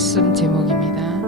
말씀 제목입니다.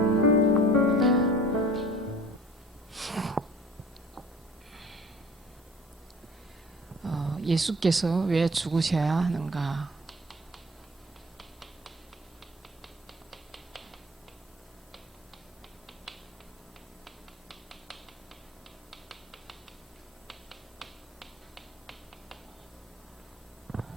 어, 예수께서 왜 죽으셔야 하는가?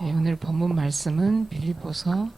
예, 오늘 본문 말씀은 빌립보서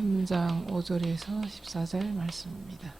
3장 5절에서 14절 말씀입니다.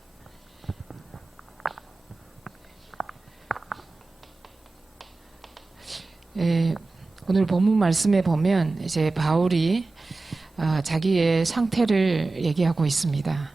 예, 오늘 본문 말씀에 보면 이제 바울이 아, 자기의 상태를 얘기하고 있습니다.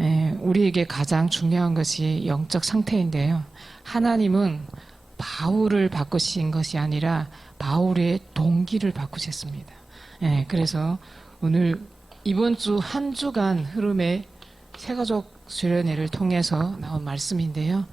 예, 우리에게 가장 중요한 것이 영적 상태인데요. 하나님은 바울을 바꾸신 것이 아니라 바울의 동기를 바꾸셨습니다. 예, 그래서 오늘 이번 주 한 주간 흐름의 세가족 수련회를 통해서 나온 말씀인데요.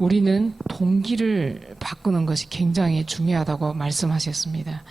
우리는 동기를 바꾸는 것이 굉장히 중요하다고 말씀하셨습니다.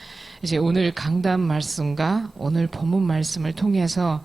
이제 오늘 강단 말씀과 오늘 본문 말씀을 통해서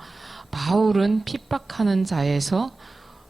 바울은 핍박하는 자에서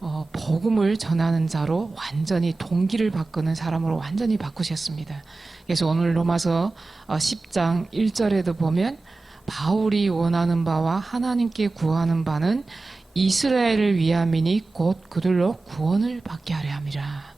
어, 복음을 전하는 자로 완전히 동기를 바꾸는 사람으로 완전히 바꾸셨습니다. 그래서 오늘 로마서 어, 10장 1절에도 보면 바울이 원하는 바와 하나님께 구하는 바는 이스라엘을 위함이니 곧 그들로 구원을 받게 하려 함이라.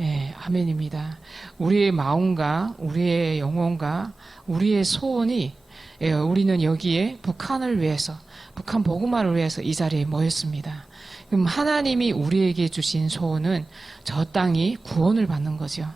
예, 아멘입니다. 우리의 마음과 우리의 영혼과 우리의 소원이 예, 우리는 여기에 북한을 위해서 북한 복음화를 위해서 이 자리에 모였습니다. 그럼 하나님이 우리에게 주신 소원은 저 땅이 구원을 받는 거죠.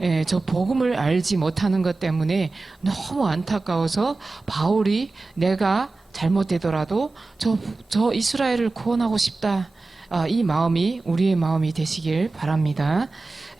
예, 저 복음을 알지 못하는 것 때문에 너무 안타까워서 바울이 내가 잘못되더라도 저, 저 이스라엘을 구원하고 싶다. 아, 이 마음이 우리의 마음이 되시길 바랍니다.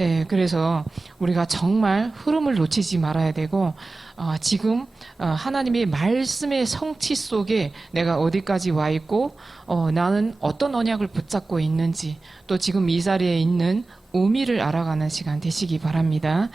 예, 그래서 우리가 정말 흐름을 놓치지 말아야 되고 어, 지금 어, 하나님의 말씀의 성취 속에 내가 어디까지 와 있고 어, 나는 어떤 언약을 붙잡고 있는지 또 지금 이 자리에 있는 의미를 알아가는 시간 되시기 바랍니다.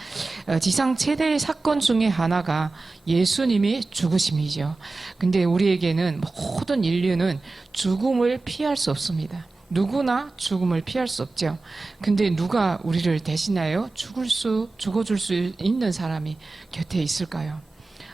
어, 지상 최대의 사건 중에 하나가 예수님이 죽으심이죠. 근데 우리에게는 모든 인류는 죽음을 피할 수 없습니다. 누구나 죽음을 피할 수 없죠. 근데 누가 우리를 대신하여 죽을 수, 죽어줄 수 있는 사람이 곁에 있을까요?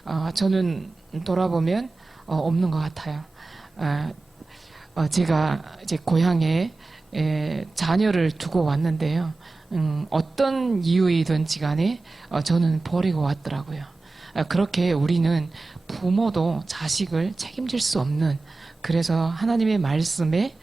어, 저는 돌아보면 어, 없는 것 같아요. 어, 어, 제가 이제 고향에 에, 자녀를 두고 왔는데요. 음, 어떤 이유이든지 간에 어, 저는 버리고 왔더라고요. 아, 그렇게 우리는 부모도 자식을 책임질 수 없는 그래서 하나님의 말씀에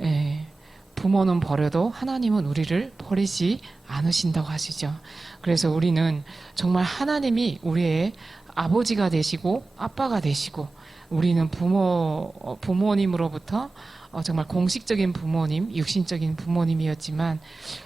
에, 부모는 버려도 하나님은 우리를 버리지 않으신다고 하시죠. 그래서 우리는 정말 하나님이 우리의 아버지가 되시고 아빠가 되시고 우리는 부모 어, 부모님으로부터 어, 정말 공식적인 부모님, 육신적인 부모님이었지만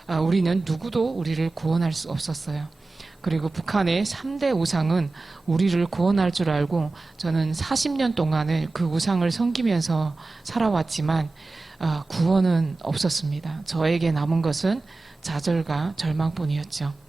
아, 우리는 누구도 우리를 구원할 수 없었어요. 그리고 북한의 3대 우상은 우리를 구원할 줄 알고 저는 40년 동안을 그 우상을 섬기면서 살아왔지만 아, 구원은 없었습니다. 저에게 남은 것은 좌절과 절망뿐이었죠.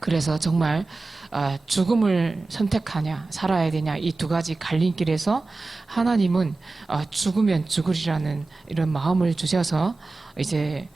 그래서 정말 아, 죽음을 선택하냐 살아야 되냐 이 두 가지 갈림길에서 하나님은 아, 죽으면 죽으리라는 이런 마음을 주셔서 이제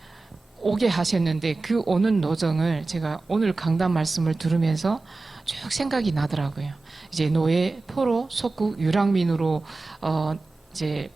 오게 하셨는데 그 오는 노정을 제가 오늘 강단 말씀을 들으면서 쭉 생각이 나더라고요. 이제 노예, 포로, 속국, 유랑민으로 어 이제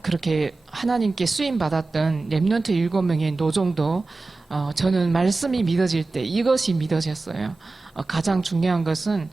그렇게 하나님께 쓰임 받았던 렘넌트 일곱 명의 노종도 어, 저는 말씀이 믿어질 때 이것이 믿어졌어요. 어, 가장 중요한 것은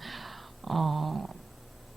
어,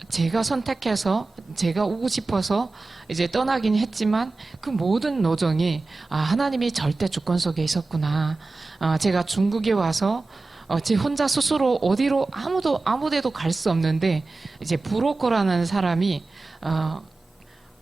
제가 선택해서 제가 오고 싶어서 이제 떠나긴 했지만 그 모든 노정이 아, 하나님이 절대 주권 속에 있었구나. 아, 제가 중국에 와서 어, 제 혼자 스스로 어디로 아무도 아무데도 갈 수 없는데 이제 브로커라는 사람이 어,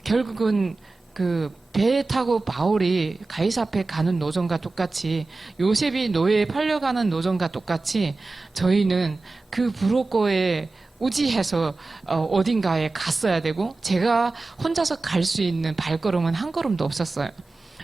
결국은 그 배에 타고 바울이 가이사 앞에 가는 노정과 똑같이 요셉이 노예에 팔려가는 노정과 똑같이 저희는 그 브로커에 우지해서 어, 딘가에 갔어야 되고 제가 혼자서 갈 수 있는 발걸음은 한 걸음도 없었어요.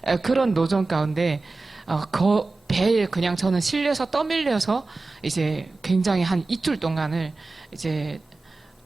에, 그런 노정 가운데 어, 그 배에 그냥 저는 실려서 떠밀려서 이제 굉장히 한 이틀 동안을 이제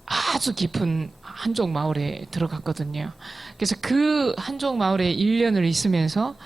아주 깊은 한족 마을에 들어갔거든요. 그래서 그 한족 마을에 1년을 있으면서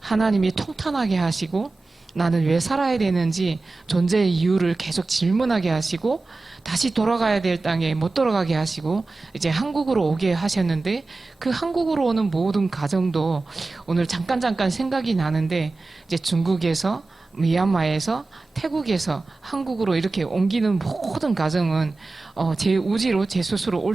하나님이 통탄하게 하시고 나는 왜 살아야 되는지 존재의 이유를 계속 질문하게 하시고 다시 돌아가야 될 땅에 못 돌아가게 하시고 이제 한국으로 오게 하셨는데 그 한국으로 오는 모든 과정도 오늘 잠깐 잠깐 생각이 나는데 이제 중국에서 미얀마에서 태국에서 한국으로 이렇게 옮기는 모든 과정은 어, 제 우지로 제 스스로 올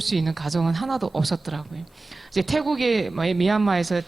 수 있는 과정은 하나도 없었더라고요. 이제 태국에 미얀마에서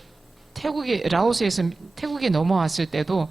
태국에 라오스에서 태국에 넘어왔을 때도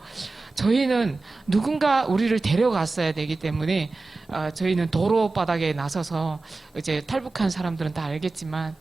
저희는 누군가 우리를 데려갔어야 되기 때문에 아, 저희는 도로 바닥에 나서서 이제 탈북한 사람들은 다 알겠지만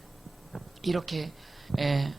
이렇게 예,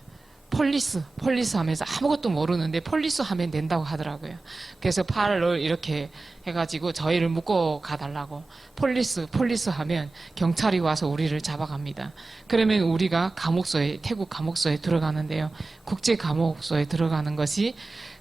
폴리스 폴리스 하면서 아무것도 모르는데 폴리스 하면 된다고 하더라고요. 그래서 팔을 이렇게 해가지고 저희를 묶어 가달라고 폴리스 폴리스 하면 경찰이 와서 우리를 잡아갑니다. 그러면 우리가 감옥소에 태국 감옥소에 들어가는데요. 국제 감옥소에 들어가는 것이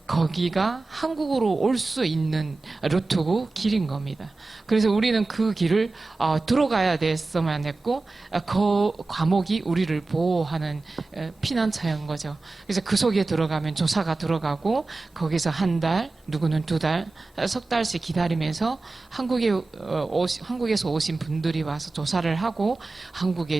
거기가 한국으로 올 수 있는 루트고 길인 겁니다. 그래서 우리는 그 길을 어, 들어가야 됐어만 했고 어, 그 감옥이 우리를 보호하는 어, 피난처인 거죠. 그래서 그 속에 들어가면 조사가 들어가고 거기서 한 달, 누구는 두 달, 어, 석 달씩 기다리면서 한국에 어, 오시, 한국에서 오신 분들이 와서 조사를 하고 한국에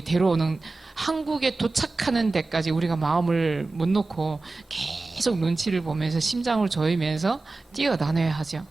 데려오는 한국에 도착하는 데까지 우리가 마음을 못 놓고 계속 눈치를 보면서 심장을 조이면서 뛰어다녀야 하죠.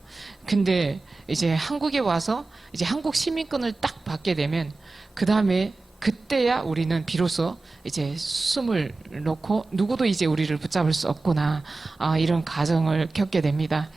근데 이제 한국에 와서 이제 한국 시민권을 딱 받게 되면 그 다음에 그때야 우리는 비로소 이제 숨을 놓고 누구도 이제 우리를 붙잡을 수 없구나 아, 이런 가정을 겪게 됩니다.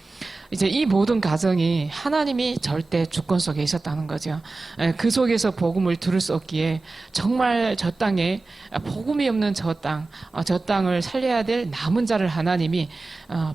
이제 이 모든 가정이 하나님이 절대 주권 속에 있었다는 거죠. 에, 그 속에서 복음을 들을 수 없기에 정말 저 땅에 복음이 없는 저 땅, 어, 저 땅을 살려야 될 남은 자를 하나님이 어,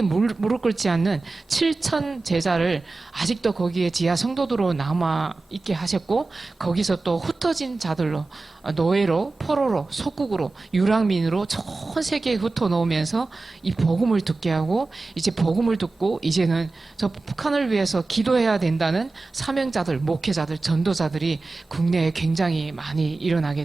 물- 무릎 꿇지 않는 7천 제자를 아직도 거기에 지하 성도들로 남아 있게 하셨고 거기서 또 흩어진 자들로 어, 노예로 포로로 속국으로 유랑민으로 전 세계에 흩어 놓으면서 이 복음을 듣게 하고 이제 복음을 듣고 이제는 저 북한을 위해서 기도해야 된다는 사명자들, 목회자들, 전도자들이 국내에 굉장히 많이 일어나게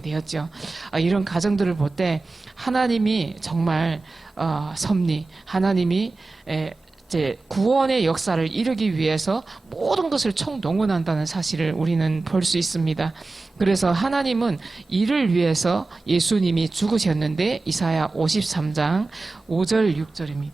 되었죠. 아, 이런 가정들을 볼 때 하나님이 정말 어, 섭리, 하나님이 에, 이제 구원의 역사를 이루기 위해서 모든 것을 총동원한다는 사실을 우리는 볼 수 있습니다. 그래서 하나님은 이를 위해서 예수님이 죽으셨는데 이사야 53장 5절 6절입니다.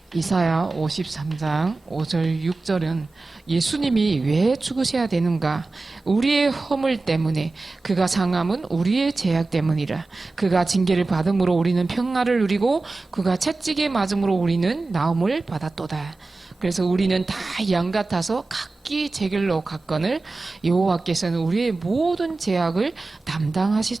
이사야 53장 5절 6절은 예수님이 왜 죽으셔야 되는가? 우리의 허물 때문에 그가 상함은 우리의 죄악 때문이라. 그가 징계를 받음으로 우리는 평화를 누리고 그가 채찍에 맞음으로 우리는 나음을 받았도다. 그래서 우리는 다 양 같아서 각 기제 길로 갔거늘 여호와께서는 우리의 모든 죄악을 담당하시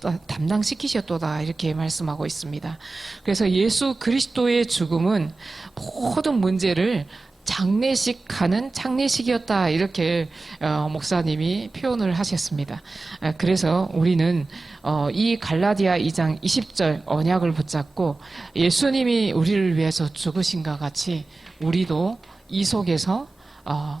담당시키셨도다 이렇게 말씀하고 있습니다. 그래서 예수 그리스도의 죽음은 모든 문제를 장례식하는 장례식이었다 이렇게 어, 목사님이 표현을 하셨습니다. 아, 그래서 우리는 어, 이 갈라디아 2장 20절 언약을 붙잡고 예수님이 우리를 위해서 죽으신과 같이 우리도 이 속에서 어,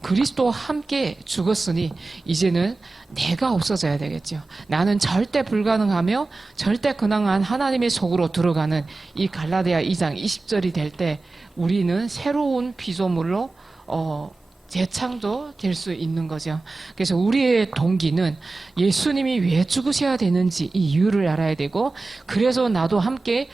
그리스도와 함께 죽었으니 이제는 내가 없어져야 되겠죠. 나는 절대 불가능하며 절대 근황한 하나님의 속으로 들어가는 이 갈라디아 2장 20절이 될 때 우리는 새로운 피조물로 어, 재창조 될수 있는 거죠. 그래서 우리의 동기는 예수님이 왜 죽으셔야 되는지 이 이유를 알아야 되고 그래서 나도 함께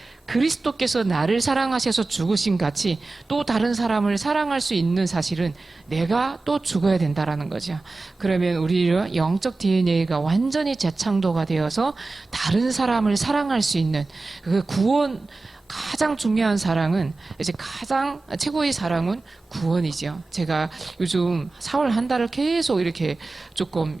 그리스도께서 나를 사랑하셔서 죽으신 같이 또 다른 사람을 사랑할 수 있는 사실은 내가 또 죽어야 된다라는 거죠. 그러면 우리의 영적 DNA가 완전히 재창조가 되어서 다른 사람을 사랑할 수 있는 그 구원 가장 중요한 사랑은 이제 가장 최고의 사랑은 구원이죠. 제가 요즘 4월 한 달을 계속 이렇게 조금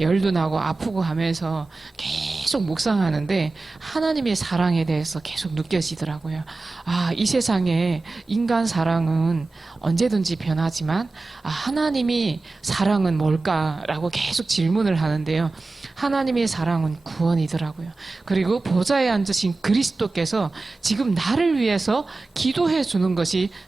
열도 나고 아프고 하면서 계속 묵상하는데 하나님의 사랑에 대해서 계속 느껴지더라고요. 아, 이 세상에 인간 사랑은 언제든지 변하지만 아, 하나님이 사랑은 뭘까라고 계속 질문을 하는데요. 하나님의 사랑은 구원이더라고요. 그리고 보좌에 앉으신 그리스도께서 지금 나를 위해서 기도해 주는 것이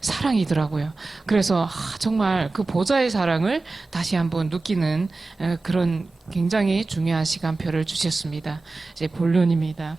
사랑이더라고요. 그래서 그래서 아, 정말 그 보좌의 사랑을 다시 한번 느끼는 에, 그런 굉장히 중요한 시간표를 주셨습니다. 이제 본론입니다.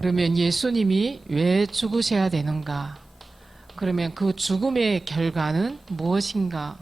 그러면 예수님이 왜 죽으셔야 되는가? 그러면 그 죽음의 결과는 무엇인가?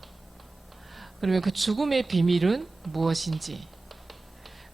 그러면 그 죽음의 비밀은 무엇인지?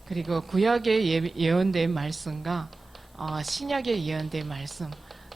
그리고 구약의 예- 예언된 말씀과 어, 신약의 예언된 말씀,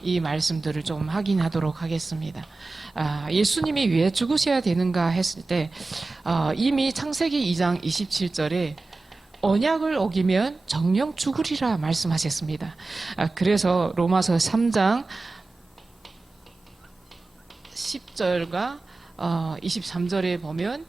이 말씀들을 좀 확인하도록 하겠습니다. 아, 예수님이 왜 죽으셔야 되는가 했을 때 어, 이미 창세기 2장 27절에 언약을 어기면 정령 죽으리라 말씀하셨습니다. 아, 그래서 로마서 3장 10절과 어, 23절에 보면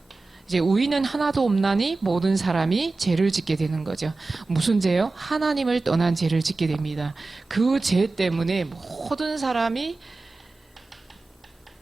이제 우리는 하나도 없나니 모든 사람이 죄를 짓게 되는 거죠. 무슨 죄요? 하나님을 떠난 죄를 짓게 됩니다. 그 죄 때문에 모든 사람이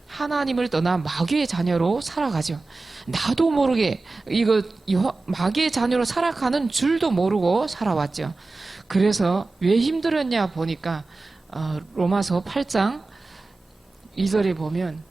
하나님을 떠나 마귀의 자녀로 살아가죠. 나도 모르게 이거 여- 마귀의 자녀로 살아가는 줄도 모르고 살아왔죠. 그래서 왜 힘들었냐 보니까 어, 로마서 8장 2절에 보면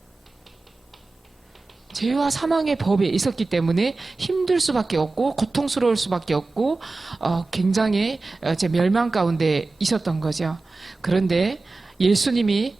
죄와 사망의 법에 있었기 때문에 힘들 수밖에 없고 고통스러울 수밖에 없고 어, 굉장히 어, 제 멸망 가운데 있었던 거죠. 그런데 예수님이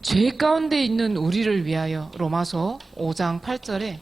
죄 가운데 있는 우리를 위하여 로마서 5장 8절에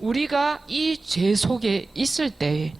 우리가 이 죄 속에 있을 어,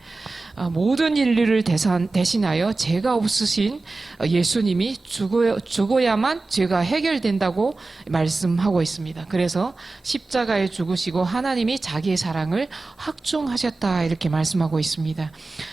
모든 인류를 대신하여 죄가 없으신 어, 예수님이 죽어, 죽어야 만 죄가 해결된다고 말씀하고 있습니다. 그래서 십자가에 죽으시고 하나님이 자기의 사랑을 확증하셨다 이렇게 말씀하고 있습니다.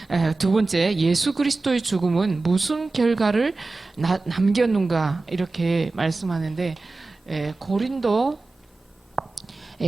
에, 두 번째 예수 그리스도의 죽음은 무슨 결과를 나- 남겼는가 이렇게 말씀하는데 에, 고린도 예,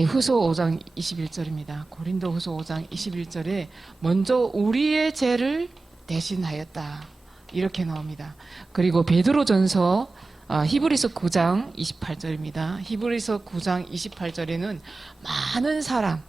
후소 5장 21절입니다. 고린도 후소 5장 21절에 먼저 우리의 죄를 대신하였다. 이렇게 나옵니다. 그리고 베드로전서 아, 히브리서 9장 28절입니다. 히브리서 9장 28절에는 많은 사람,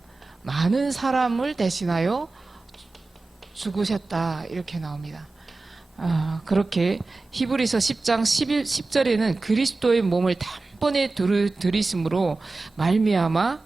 많은 사람을 대신하여 죽으셨다. 이렇게 나옵니다. 아, 그렇게 히브리서 10장 11, 10절에는 그리스도의 몸을 단 번에 들- 들이심으로 말미암아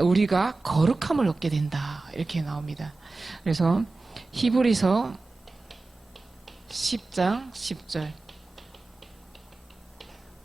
우리가 거룩함을 얻게 된다 이렇게 나옵니다. 그래서 히브리서 10장 10절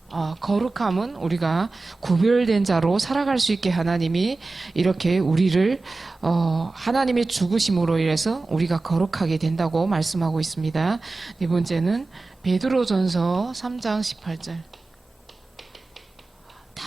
어, 거룩함은 우리가 구별된 자로 살아갈 수 있게 하나님이 이렇게 우리를 어, 하나님의 죽으심으로 인해서 우리가 거룩하게 된다고 말씀하고 있습니다. 네 번째는 베드로전서 3장 18절.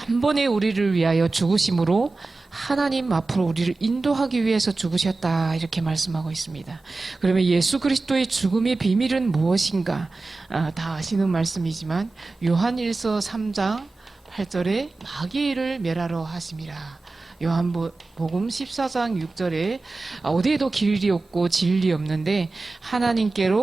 단번에 우리를 위하여 죽으심으로 하나님 앞으로 우리를 인도하기 위해서 죽으셨다 이렇게 말씀하고 있습니다. 그러면 예수 그리스도의 죽음의 비밀은 무엇인가? 아, 다 아시는 말씀이지만 요한일서 3장 8절에 마귀를 멸하러 하심이라. 요한복음 14장 6절에 어디에도 길이 없고 진리 없는데 하나님께로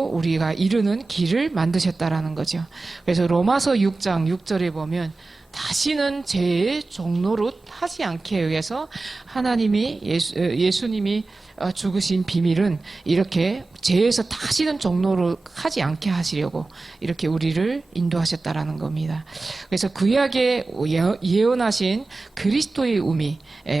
우리가 이르는 길을 만드셨다라는 거죠. 그래서 로마서 6장 6절에 보면 다시는 죄의 종노릇 하지 않게 위해서 하나님이 예수, 어, 예수님이 어, 죽으신 비밀은 이렇게 죄에서 다시는 종노릇 하지 않게 하시려고 이렇게 우리를 인도하셨다라는 겁니다. 그래서 구약에 예- 예언하신 그리스도의 의미, 에,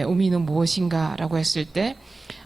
의미는 무엇인가라고 했을 때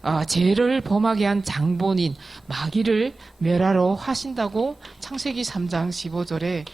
아, 죄를 범하게 한 장본인 마귀를 멸하러 하신다고 창세기 3장 15절에 예,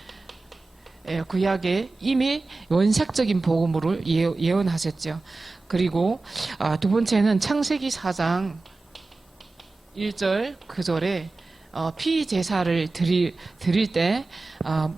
구약에 이미 원색적인 복음으로 예- 예언하셨죠. 그리고 아, 두 번째는 창세기 4장 1절 그 절에 어, 피 제사를 드릴, 드릴 때 아,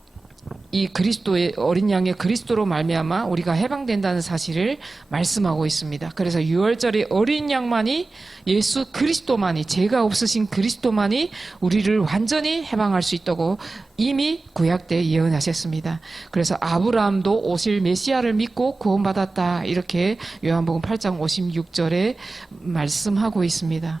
이 그리스도의 어린 양의 그리스도로 말미암아 우리가 해방된다는 사실을 말씀하고 있습니다. 그래서 6월절에 어린 양만이 예수 그리스도만이 죄가 없으신 그리스도만이 우리를 완전히 해방할 수 있다고 이미 구약 때 예언하셨습니다. 그래서 아브라함도 오실 메시아를 믿고 구원받았다 이렇게 요한복음 8장 56절에 말씀하고 있습니다.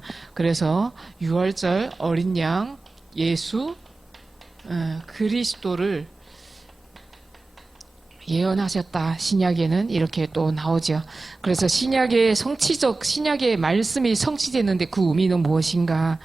그래서 6월절 어린 양 예수 어, 그리스도를 예언하셨다. 신약에는 이렇게 또 나오죠. 그래서 신약의 성취적 신약의 말씀이 성취됐는데 그 의미는 무엇인가?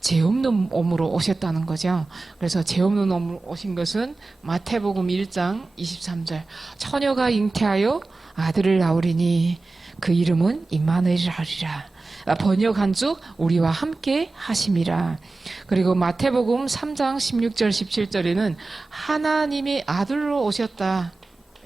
죄 없는 몸으로 오셨다는 거죠. 그래서 죄 없는 몸으로 오신 것은 마태복음 1장 23절. 처녀가 잉태하여 아들을 낳으리니 그 이름은 임마누엘이라. 번역한 주 우리와 함께 하심이라. 그리고 마태복음 3장 16절 17절에는 하나님이 아들로 오셨다.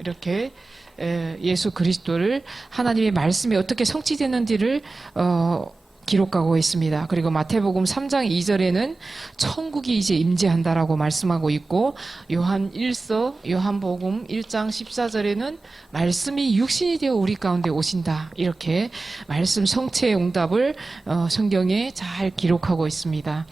이렇게 에, 예수 그리스도를 하나님의 말씀이 어떻게 성취되는지를 어, 기록하고 있습니다. 그리고 마태복음 3장 2절에는 천국이 이제 임재한다라고 말씀하고 있고 요한 1서 요한복음 1장 14절에는 말씀이 육신이 되어 우리 가운데 오신다. 이렇게 말씀 성취의 응답을 어, 성경에 잘 기록하고 있습니다.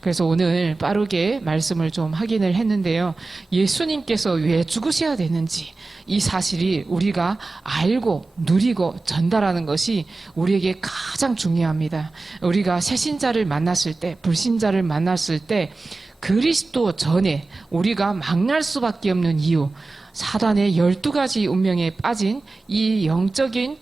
그래서 오늘 빠르게 말씀을 좀 확인을 했는데요. 예수님께서 왜 죽으셔야 되는지 이 사실이 우리가 알고 누리고 전달하는 것이 우리에게 가장 중요합니다. 우리가 새신자를 만났을 때, 불신자를 만났을 때 그리스도 전에 우리가 망할 수밖에 없는 이유, 사단의 12가지 운명에 빠진 이 영적인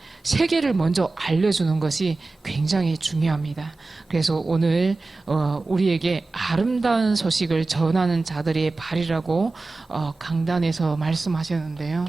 세계를 먼저 알려주는 것이 굉장히 중요합니다. 그래서 오늘 어, 우리에게 아름다운 소식을 전하는 자들의 발이라고 어, 강단에서 말씀하셨는데요.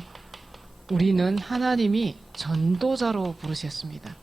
우리는 하나님이 전도자로 부르셨습니다.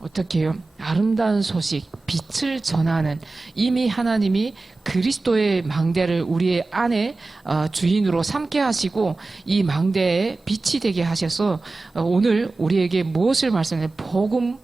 어떻게요? 아름다운 소식, 빛을 전하는 이미 하나님이 그리스도의 망대를 우리의 안에 어, 주인으로 삼게 하시고 이 망대에 빛이 되게 하셔서 어, 오늘 우리에게 무엇을 말씀해? 복음은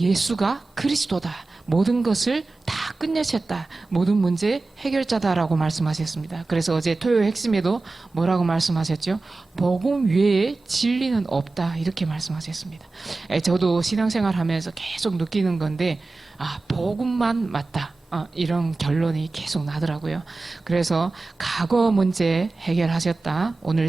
예수가 그리스도다. 모든 것을 다 끝내셨다. 모든 문제 해결자다라고 말씀하셨습니다. 그래서 어제 토요 핵심에도 뭐라고 말씀하셨죠? 복음 외에 진리는 없다. 이렇게 말씀하셨습니다. 에, 저도 신앙생활 하면서 계속 느끼는 건데, 아, 복음만 맞다. 어, 이런 결론이 계속 나더라고요. 그래서 과거 문제 해결하셨다. 오늘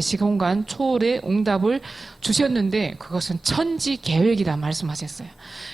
시공간 초월의 응답을 주셨는데 그것은 천지 계획이다 말씀하셨어요.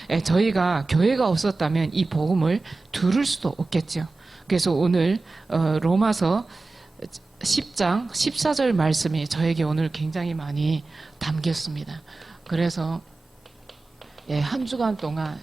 예, 저희가 교회가 없었다면 이 복음을 들을 수도 없겠죠. 그래서 오늘 어, 로마서 10장 14절 말씀이 저에게 오늘 굉장히 많이 담겼습니다. 그래서 예, 한 주간 동안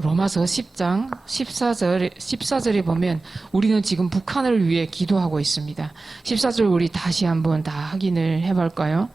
로마서 10장 14절 14절에 보면 우리는 지금 북한을 위해 기도하고 있습니다. 14절 우리 다시 한번 다 확인을 해 볼까요?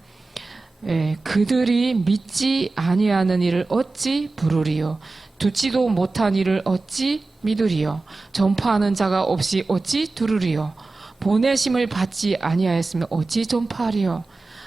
예, 그들이 믿지 아니하는 일을 어찌 부르리요 듣지도 못한 일을 어찌 믿으리요 전파하는 자가 없이 어찌 들으리요 보내심을 받지 아니하였으면 어찌 전파하리요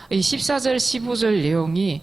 이 14절 15절 내용이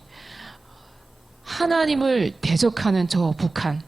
하나님을 대적하는 저 북한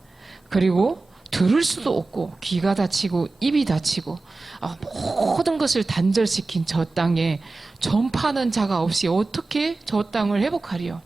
그리고 들을 수도 없고 귀가 다치고 입이 다치고 아, 모든 것을 단절시킨 저 땅에 전파하는 자가 없이 어떻게 저 땅을 회복하리요?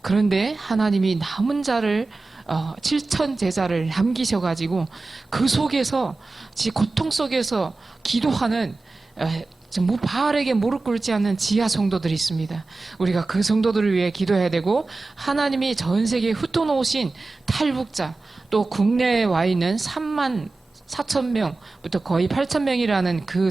그런데 하나님이 남은 자를 어, 7천 제자를 남기셔가지고 그 속에서 지 고통 속에서 기도하는 에, 뭐 바알에게 무릎 꿇지 않는 지하 성도들이 있습니다. 우리가 그 성도들을 위해 기도해야 되고 하나님이 전 세계에 흩어놓으신 탈북자 또 국내에 와 있는 3만 4천 명부터 거의 8천 명이라는 그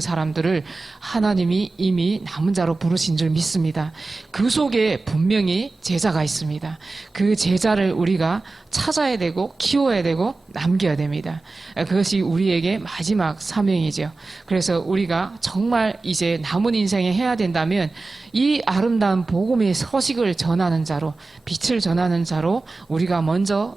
사람들을 하나님이 이미 남은 자로 부르신 줄 믿습니다. 그 속에 분명히 제자가 있습니다. 그 제자를 우리가 찾아야 되고 키워야 되고 남겨야 됩니다. 그것이 우리에게 마지막 사명이죠. 그래서 우리가 정말 이제 남은 인생에 해야 된다면 이 아름다운 복음의 서식을 전하는 자로 빛을 전하는 자로 우리가 먼저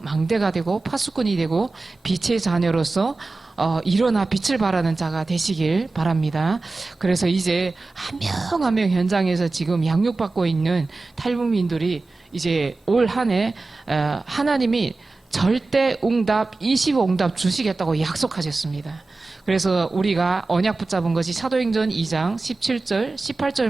망대가 되고 파수꾼이 되고 빛의 자녀로서 어, 일어나 빛을 발하는 자가 되시길 바랍니다. 그래서 이제 한 명 한명 현장에서 지금 양육받고 있는 탈북민들이 이제 올 한해 어, 하나님이 절대 응답, 25응답 주시겠다고 약속하셨습니다. 그래서 우리가 언약 붙잡은 것이 사도행전 2장 17절, 18절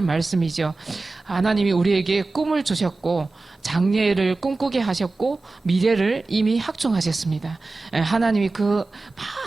말씀이죠. 하나님이 우리에게 꿈을 주셨고 장래를 꿈꾸게 하셨고 미래를 이미 확정하셨습니다. 에, 하나님이 그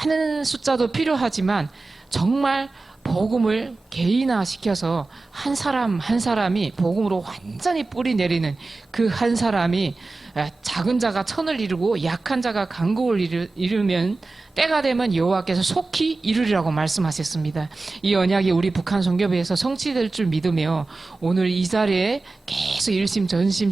많은 숫자도 필요하지만 정말 복음을 개인화시켜서 한 사람 한 사람이 복음으로 완전히 뿌리 내리는 그 한 사람이 에, 작은 자가 천을 이루고 약한 자가 강국을 이루, 이루면 때가 되면 여호와께서 속히 이루리라고 말씀하셨습니다. 이 언약이 우리 북한 선교부에서 성취될 줄 믿으며 오늘 이 자리에 계속 일심 전심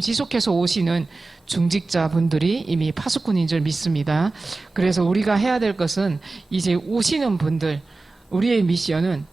지속해서 오시는 중직자분들이 이미 파수꾼인 줄 믿습니다. 그래서 우리가 해야 될 것은 이제 오시는 분들 우리의 미션은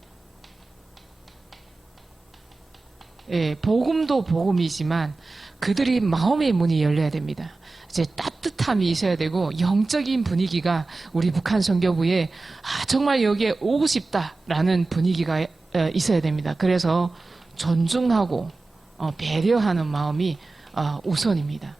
예, 복음도 복음이지만 그들이 마음의 문이 열려야 됩니다. 이제 따뜻함이 있어야 되고 영적인 분위기가 우리 북한 선교부에 아, 정말 여기에 오고 싶다라는 분위기가 에, 있어야 됩니다. 그래서 존중하고 어, 배려하는 마음이 어, 우선입니다.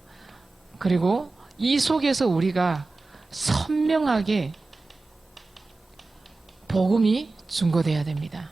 그리고 이 속에서 우리가 선명하게 복음이 증거돼야 됩니다.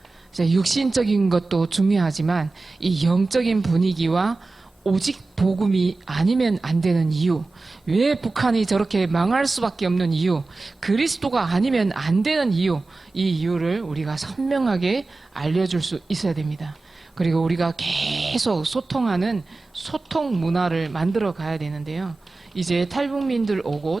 육신적인 것도 중요하지만 이 영적인 분위기와 오직 복음이 아니면 안 되는 이유, 왜 북한이 저렇게 망할 수밖에 없는 이유, 그리스도가 아니면 안 되는 이유, 이 이유를 우리가 선명하게 알려줄 수 있어야 됩니다. 그리고 우리가 계속 소통하는 소통 문화를 만들어 가야 되는데요. 이제 탈북민들 오고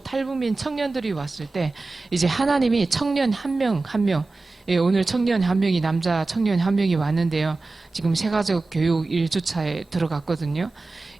탈북민 청년들이 왔을 때 이제 하나님이 청년 한 명 한 명, 예, 오늘 청년 한 명이 남자 청년 한 명이 왔는데요. 지금 세가족 교육 1주차에 들어갔거든요.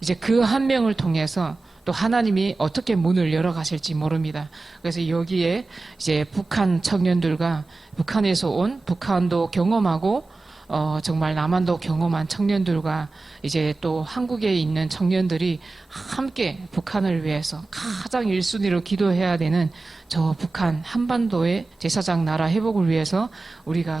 이제 그 한 명을 통해서 또 하나님이 어떻게 문을 열어 가실지 모릅니다. 그래서 여기에 이제 북한 청년들과 북한에서 온 북한도 경험하고 어, 정말 남한도 경험한 청년들과 이제 또 한국에 있는 청년들이 함께 북한을 위해서 가장 1순위로 기도해야 되는 저 북한 한반도의 제사장 나라 회복을 위해서 우리가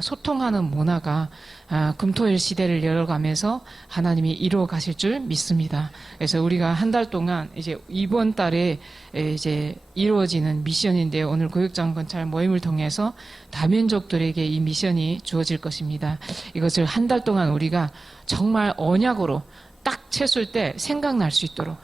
소통하는 문화가 아, 금토일 시대를 열어가면서 하나님이 이루어 가실 줄 믿습니다. 그래서 우리가 한 달 동안 이제 이번 달에 에, 이제 이루어지는 미션인데요. 오늘 교육장 건찰 모임을 통해서 다민족들에게 이 미션이 주어질 것입니다. 이것을 한 달 동안 우리가 정말 언약으로 딱 챘을 때 생각날 수 있도록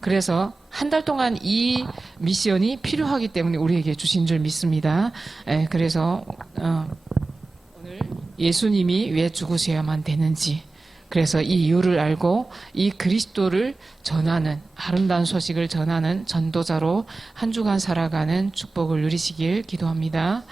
그래서 한 달 동안 이 미션이 필요하기 때문에 우리에게 주신 줄 믿습니다. 에, 그래서 어, 오늘 예수님이 왜 죽으셔야만 되는지 그래서 이 이유를 알고 이 그리스도를 전하는 아름다운 소식을 전하는 전도자로 한 주간 살아가는 축복을 누리시길 기도합니다.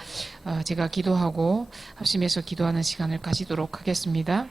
어, 제가 기도하고 합심해서 기도하는 시간을 가지도록 하겠습니다.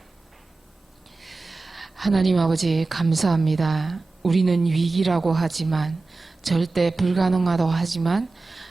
하나님 아버지 감사합니다. 우리는 위기라고 하지만 절대 불가능하다고 하지만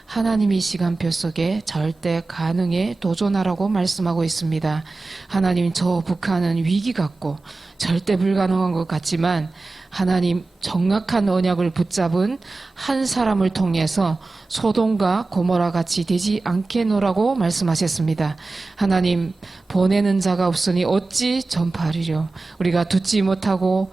하나님이 시간표 속에 절대 가능에 도전하라고 말씀하고 있습니다. 하나님 저 북한은 위기 같고 절대 불가능한 것 같지만 하나님 정확한 언약을 붙잡은 한 사람을 통해서 소돔과 고모라 같이 되지 않겠노라고 말씀하셨습니다. 하나님 보내는 자가 없으니 어찌 전파하리려 우리가 듣지 못하고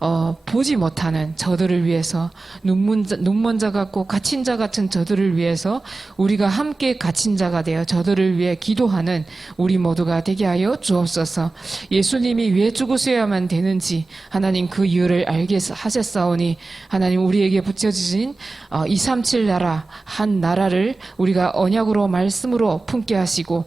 어, 보지 못하는 저들을 위해서 눈먼 자, 눈먼 자 같고 갇힌 자 같은 저들을 위해서 우리가 함께 갇힌 자가 되어 저들을 위해 기도하는 우리 모두가 되게 하여 주옵소서. 예수님이 왜 죽으셔야만 되는지 하나님 그 이유를 알게 하셨사오니 하나님 우리에게 붙여주신 어, 237 나라 한 나라를 우리가 언약으로 말씀으로 품게 하시고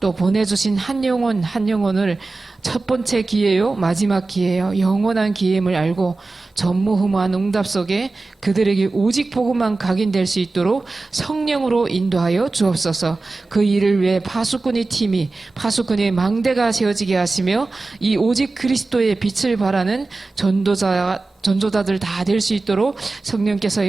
또 보내주신 한 영혼 한 영혼을 첫 번째 기회요 마지막 기회요 영원한 기회임을 알고 전무후무한 응답 속에 그들에게 오직 복음만 각인될 수 있도록 성령으로 인도하여 주옵소서. 그 일을 위해 파수꾼의 팀이 파수꾼의 망대가 세워지게 하시며 이 오직 그리스도의 빛을 바라는 전도자 전조자들 다 될 수 있도록 성령께서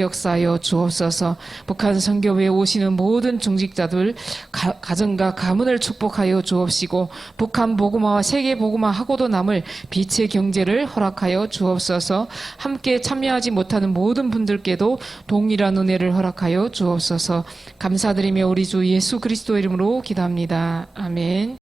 역사하여 주옵소서. 북한 선교회에 오시는 모든 중직자들 가, 가정과 가문을 축복하여 주옵시고 북한 복음화와 세계 복음화하고도 남을 빛의 경제를 허락하여 주옵소서. 함께 참여하지 못하는 모든 분들께도 동일한 은혜를 허락하여 주옵소서. 감사드리며 우리 주 예수 그리스도 이름으로 기도합니다. 아멘.